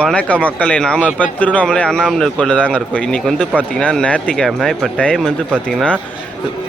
வணக்கம் மக்களே நாம் இப்போ திருவண்ணாமலை அண்ணாமலை கோயிலில் தாங்க இருக்கோம். இன்றைக்கி வந்து பார்த்திங்கன்னா ஞாயிற்றுக்கிழமை. இப்போ டைம் வந்து பார்த்திங்கன்னா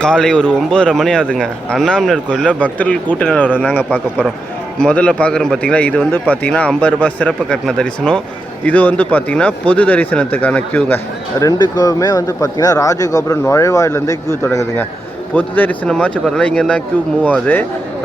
காலை ஒரு ஒம்பதரை மணி ஆகுதுங்க. அண்ணாமலை கோயிலில் பக்தர்கள் கூட்ட நிலவரம் தாங்க பார்க்க போகிறோம் முதல்ல பார்க்குறோம் பார்த்திங்கன்னா இது வந்து பார்த்திங்கன்னா ஐம்பது ரூபாய் சிறப்பு கட்டண தரிசனம். இது வந்து பார்த்திங்கன்னா பொது தரிசனத்துக்கான க்யூங்க ரெண்டுக்குமே வந்து பார்த்திங்கன்னா ராஜகோபுரம் நுழைவாயிலேருந்தே க்யூ தொடங்குதுங்க. பொது தரிசனமாச்சும் பரவாயில்ல இங்கே தான் க்யூ மூவ் ஆகுது.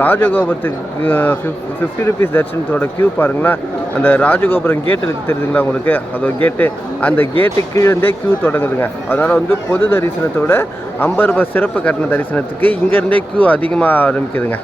ராஜகோபுரத்துக்கு ஃபிஃப்டி ருபீஸ் தரிசனத்தோட க்யூ பாருங்களேன். அந்த ராஜகோபுரம் கேட் இருக்குது தெரியுதுங்களா உங்களுக்கு? அது ஒரு கேட்டு அந்த கேட்டு கீழேருந்தே க்யூ தொடங்குதுங்க. அதனால் வந்து பொது தரிசனத்தோட ஐம்பது ரூபாய் சிறப்பு கட்டண தரிசனத்துக்கு இங்கேருந்தே க்யூ அதிகமாக ஆரம்பிக்குதுங்க.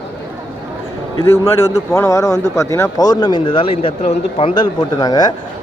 இதுக்கு முன்னாடி வந்து போன வாரம் வந்து பார்த்திங்கன்னா பௌர்ணமி இருந்ததால் இந்த இடத்துல வந்து பந்தல் போட்டிருந்தாங்க.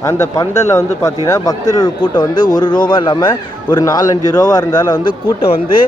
அந்த பந்தலில் வந்து பார்த்திங்கன்னா பக்தர்கள் கூட்டம் வந்து ஒரு ரூபா இல்லாமல் ஒரு நாலஞ்சு ரூபா இருந்தாலும் வந்து கூட்டம் வந்து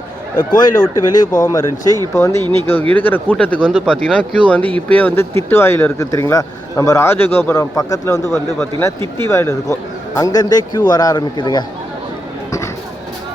கோயிலை விட்டு வெளியே போகாமல் இருந்துச்சு. இப்போ வந்து இன்றைக்கி இருக்கிற கூட்டத்துக்கு வந்து பார்த்திங்கன்னா க்யூ வந்து இப்போயே வந்து திட்டு வாயில் இருக்குது தெரியுங்களா? நம்ம ராஜகோபுரம் பக்கத்தில் வந்து வந்து பார்த்திங்கன்னா திட்டி வாயில் இருக்கும். அங்கேருந்தே க்யூ வர ஆரம்பிக்குதுங்க.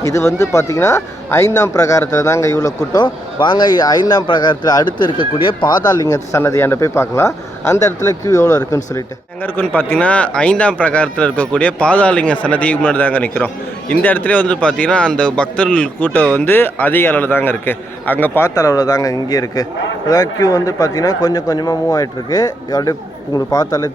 இது வந்து பார்த்திங்கன்னா ஐந்தாம் பிரகாரத்தில் தாங்க இவ்வளோ கூட்டம். வாங்க ஐந்தாம் பிரகாரத்தில் அடுத்து இருக்கக்கூடிய பாதாளிங்க சன்னதியாண்ட போய் பார்க்கலாம். அந்த இடத்துல கியூ எவ்வளோ இருக்குன்னு சொல்லிட்டு. எங்கே இருக்குன்னு பார்த்தீங்கன்னா ஐந்தாம் பிரகாரத்தில் இருக்கக்கூடிய பாதாளிங்க சன்னதிக்கு முன்னாடி தாங்க நிற்கிறோம் இந்த இடத்துல வந்து பார்த்தீங்கன்னா அந்த பக்தர்கள் கூட்டம் வந்து அதிக அளவில் தாங்க இருக்குது அங்கே பார்த்த அளவில் தாங்க இங்கே இருக்குது அதான் கியூ வந்து பார்த்தீங்கன்னா கொஞ்சம் கொஞ்சமாக மூவ் ஆகிட்டுருக்கு அப்படியே உங்களுக்கு பார்த்தாலே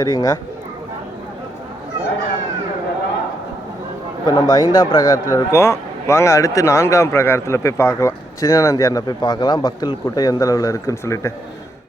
தெரியுங்க. இப்போ நம்ம ஐந்தாம் பிரகாரத்தில் இருக்கோம். வாங்க அடுத்து நான்காம் பிரகாரத்தில் போய் பார்க்கலாம். சின்னநந்தியாண்ட போய் பார்க்கலாம். பக்தர்கள் கூட்டம் எந்த அளவில் இருக்குன்னு சொல்லிட்டு.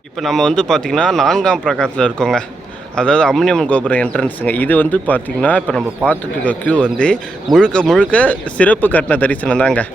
இப்போ நம்ம வந்து பார்த்திங்கன்னா நான்காம் பிரகாரத்தில் இருக்கோங்க. அதாவது அம்னியம்மன் கோபுரம் என்ட்ரன்ஸுங்க இது வந்து பார்த்திங்கன்னா இப்போ நம்ம பார்த்துட்டு இருக்க க்யூ வந்து முழுக்க முழுக்க சிறப்பு கட்டண தரிசனம் தாங்க.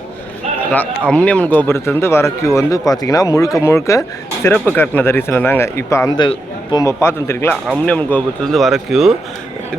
ரா- அம்னியம்மன் கோபுரத்துலேருந்து வர க்யூ வந்து பார்த்திங்கன்னா முழுக்க முழுக்க சிறப்பு கட்டண தரிசனம் தாங்க. இப்போ அந்த இப்போ நம்ம பார்த்தோம் தெரியுங்களா? அம்னியம்மன் கோபுரத்துலேருந்து வர க்யூ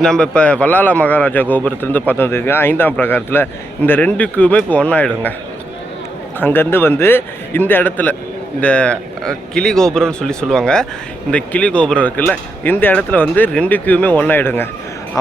நம்ம இப்போ வல்லால மகாராஜா கோபுரத்துலேருந்து பார்த்தோம் தெரியுங்க ஐந்தாம் பிரகாரத்தில் இந்த ரெண்டு இப்போ ஒன்றாயிடுங்க அங்கேருந்து வந்து இந்த இடத்துல இந்த கிளி கோபுரம்னு சொல்லி சொல்லுவாங்க. இந்த கிளி கோபுரம் இருக்குல்ல இந்த இடத்துல வந்து ரெண்டு கியூமே ஒன்றாயிடுங்க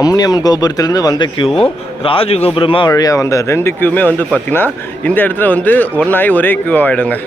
அம்னியம்மன் கோபுரத்துலேருந்து வந்த கியூவும் ராஜ கோபுரமாக வழியாக வந்த ரெண்டு கியூமே வந்து பார்த்திங்கன்னா இந்த இடத்துல வந்து ஒன்றாகி ஒரே கியூ ஆகிடுங்க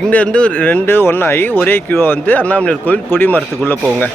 இங்கேருந்து ரெண்டு ஒன்றாகி ஒரே க்யூவாக வந்து அண்ணாமலையார் கோயில் கொடிமரத்துக்குள்ளே போங்க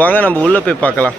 வாங்க நம்ம உள்ளே போய் பார்க்கலாம்.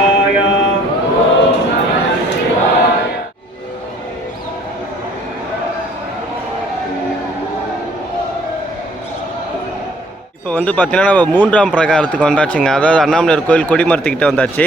இப்போ வந்து பார்த்தீங்கன்னா நம்ம மூன்றாம் பிரகாரத்துக்கு வந்தாச்சுங்க. அதாவது அண்ணாமலையார் கோயில் கொடிமரத்துக்கிட்ட வந்தாச்சு.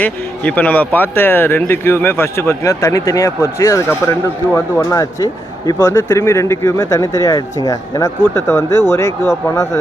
இப்போ நம்ம பார்த்த ரெண்டு கியூவுமே ஃபஸ்ட்டு பார்த்தீங்கன்னா தனித்தனியாக போச்சு. அதுக்கப்புறம் ரெண்டு கியூ வந்து ஒன்றாச்சு இப்போ வந்து திரும்பி ரெண்டு கியூமே தனித்தனியாக ஆயிடுச்சுங்க. ஏன்னா கூட்டத்தை வந்து ஒரே கியூவாக போனால்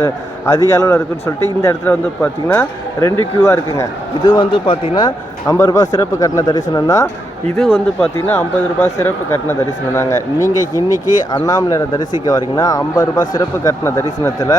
அதிக அளவில் இருக்குன்னு சொல்லிட்டு இந்த இடத்துல வந்து பார்த்திங்கன்னா ரெண்டு கியூவாக இருக்குங்க. இது வந்து பார்த்திங்கன்னா ஐம்பது ரூபாய் சிறப்பு கட்டண தரிசனம் தான். இது வந்து பார்த்திங்கன்னா ஐம்பது ரூபாய் சிறப்பு கட்டண தரிசனம் தாங்க. நீங்கள் இன்றைக்கி அண்ணாமலையரை தரிசிக்க வரீங்கன்னா ஐம்பது ரூபாய் சிறப்பு கட்டண தரிசனத்தில்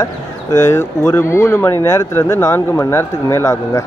ஒரு மூணு மணி நேரத்துலேருந்து நான்கு மணி நேரத்துக்கு மேல் ஆகுங்க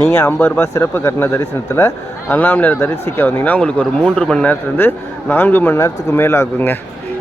நீங்கள் ஐம்பது ரூபாய் சிறப்பு கட்டண தரிசனத்தில் அண்ணாமலையார் தரிசிக்க வந்தீங்கன்னா உங்களுக்கு ஒரு மூன்று மணி நேரத்துலேருந்து நான்கு மணி நேரத்துக்கு மேல் ஆகுங்க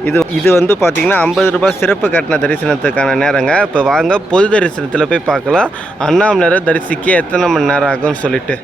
இது இது வந்து பார்த்திங்கன்னா ஐம்பது ரூபாய் சிறப்பு கட்டண தரிசனத்துக்கான நேரங்க. இப்போ வாங்க பொது தரிசனத்தில் போய் பார்க்கலாம். அண்ணாமலையாரை தரிசிக்க எத்தனை மணி நேரம் ஆகும்னு சொல்லிட்டு.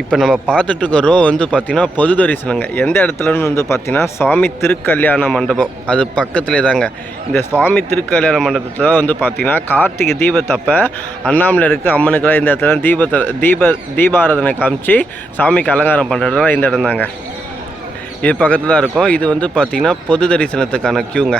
இப்போ நம்ம பார்த்துட்டு இருக்க ரோ வந்து பார்த்திங்கன்னா பொது தரிசனங்க எந்த இடத்துலன்னு வந்து பார்த்திங்கன்னா சுவாமி திருக்கல்யாண மண்டபம். அது பக்கத்துலேயே தாங்க. இந்த சுவாமி திருக்கல்யாண மண்டபத்தில் தான் வந்து பார்த்திங்கன்னா கார்த்திகை தீபத்தப்ப இருக்குது அம்மனுக்கெல்லாம் இந்த இடத்துல தீபத்தை தீப தீபாராதனை காமிச்சு சாமிக்கு அலங்காரம் பண்ணுறதுலாம் இந்த இடம் தாங்க. இது பக்கத்தில் தான் இருக்கும். இது வந்து பார்த்திங்கன்னா பொது தரிசனத்துக்கான க்யூங்க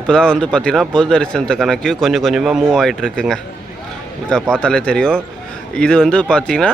இப்போ தான் வந்து பார்த்திங்கன்னா பொது தரிசனத்துக்கான க்யூ கொஞ்சம் கொஞ்சமாக மூவ் ஆகிட்டு இருக்குங்க. பார்த்தாலே தெரியும். இது வந்து பார்த்தீங்கன்னா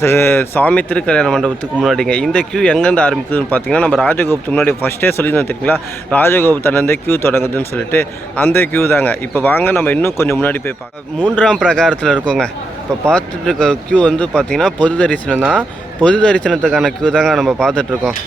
ச- சாமி திருக்கல்யாண மண்டபத்துக்கு முன்னாடிங்க. இந்த க்யூ எங்கேருந்து ஆரம்பிக்குதுன்னு பார்த்தீங்கன்னா நம்ம ராஜகோபத்துக்கு முன்னாடி ஃபஸ்ட்டே சொல்லியிருந்தோம் தெரியுங்களா? ராஜகோபுரத்திலேருந்தே க்யூ தொடங்குதுன்னு சொல்லிட்டு அந்த க்யூ தாங்க. இப்போ வாங்க நம்ம இன்னும் கொஞ்சம் முன்னாடி போய் பார்க்க மூன்றாம் பிரகாரத்தில் இருக்கோங்க. இப்போ பார்த்துட்டு இருக்க க்யூ வந்து பார்த்தீங்கன்னா பொது தரிசனம் தான். பொது தரிசனத்துக்கான க்யூ தாங்க நம்ம பார்த்துட்ருக்கோம்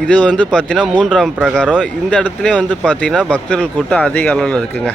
இது வந்து பார்த்தீங்கன்னா மூன்றாம் பிரகாரம். இந்த இடத்துலையும் வந்து பார்த்தீங்கன்னா பக்தர்கள் கூட்டம் அதிக அளவில் இருக்குங்க.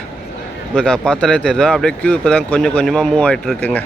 இப்போ பார்த்தாலே தெரியும். அப்படியே க்யூ இப்போ தான் கொஞ்சம் கொஞ்சமாக மூவ் ஆகிட்டு இருக்குங்க.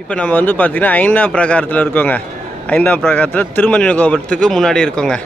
இப்போ நம்ம வந்து பார்த்திங்கன்னா ஐந்தாம் பிரகாரத்தில் இருக்கோங்க. ஐந்தாம் பிரகாரத்தில் திருமணி கோபுரத்துக்கு முன்னாடி இருக்கோங்க.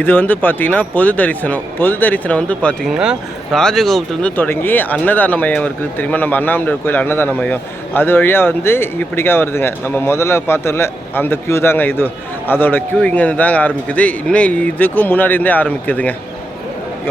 இது வந்து பார்த்தீங்கன்னா பொது தரிசனம். பொது தரிசனம் வந்து பார்த்திங்கன்னா ராஜகோபுரத்துலேருந்து தொடங்கி அன்னதான மையம் இருக்குது தெரியுமா? நம்ம அண்ணாமலையார் கோயில் அன்னதான மையம். அது வழியாக வந்து இப்படிக்கா வருதுங்க. நம்ம முதல்ல பார்த்தோம்ல அந்த க்யூ தாங்க இது. அதோட க்யூ இங்கேருந்து தாங்க ஆரம்பிக்குது. இன்னும் இதுக்கும் முன்னாடி இருந்தே ஆரம்பிக்குதுங்க.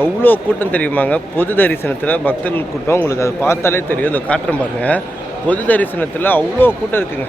எவ்வளோ கூட்டம் தெரியுமாங்க? பொது தரிசனத்தில் பக்தர்கள் கூட்டம். உங்களுக்கு அதை பார்த்தாலே தெரியும். இந்த காட்டுறேன் பாருங்கள் பொது தரிசனத்தில் அவ்வளோ கூட்டம் இருக்குங்க.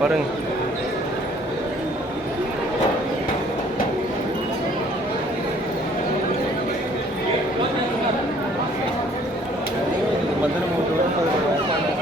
பாருங்க.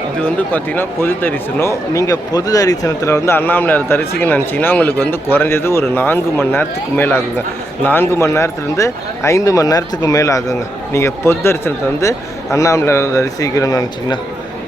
இது வந்து பார்த்தீங்கன்னா பொது தரிசனம். நீங்கள் பொது தரிசனத்தில் வந்து அண்ணாமலையார் தரிசிக்க நினச்சிங்கன்னா உங்களுக்கு வந்து குறைஞ்சது ஒரு நான்கு மணி நேரத்துக்கு மேல் ஆகுங்க. நான்கு மணி நேரத்துலேருந்து ஐந்து மணி நேரத்துக்கு மேல் ஆகுங்க. நீங்கள் பொது தரிசனத்தை வந்து அண்ணாமலை தரிசிக்கணும்னு நினச்சிங்கன்னா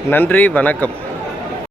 நன்றி வணக்கம்.